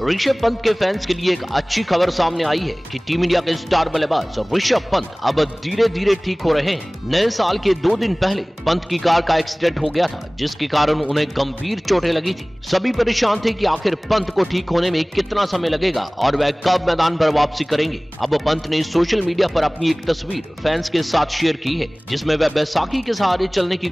ऋषभ पंत के फैंस के लिए एक अच्छी खबर सामने आई है कि टीम इंडिया के स्टार बल्लेबाज ऋषभ पंत अब धीरे धीरे ठीक हो रहे हैं। नए साल के दो दिन पहले पंत की कार का एक्सीडेंट हो गया था, जिसके कारण उन्हें गंभीर चोटें लगी थी। सभी परेशान थे कि आखिर पंत को ठीक होने में कितना समय लगेगा और वह कब मैदान पर वापसी करेंगे। अब पंत ने सोशल मीडिया पर अपनी एक तस्वीर फैंस के साथ शेयर की है, जिसमें वह बैसाखी के सहारे चलने की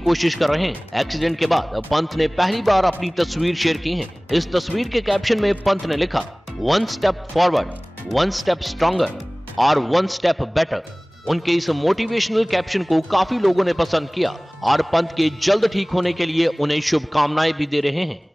कोशिश कर रहे हैं। एक्सीडेंट के बाद पंत ने पहली बार अपनी तस्वीर शेयर की है। इस तस्वीर के कैप्शन में पंत ने लिखा one step forward one step stronger और वन स्टेप बेटर उनके इस मोटिवेशनल कैप्शन को काफ़ी लोगों ने पसंद किया, और पंत के जल्द ठीक होने के लिए उन्हें शुभकामनाएँ भी दे रहे हैं।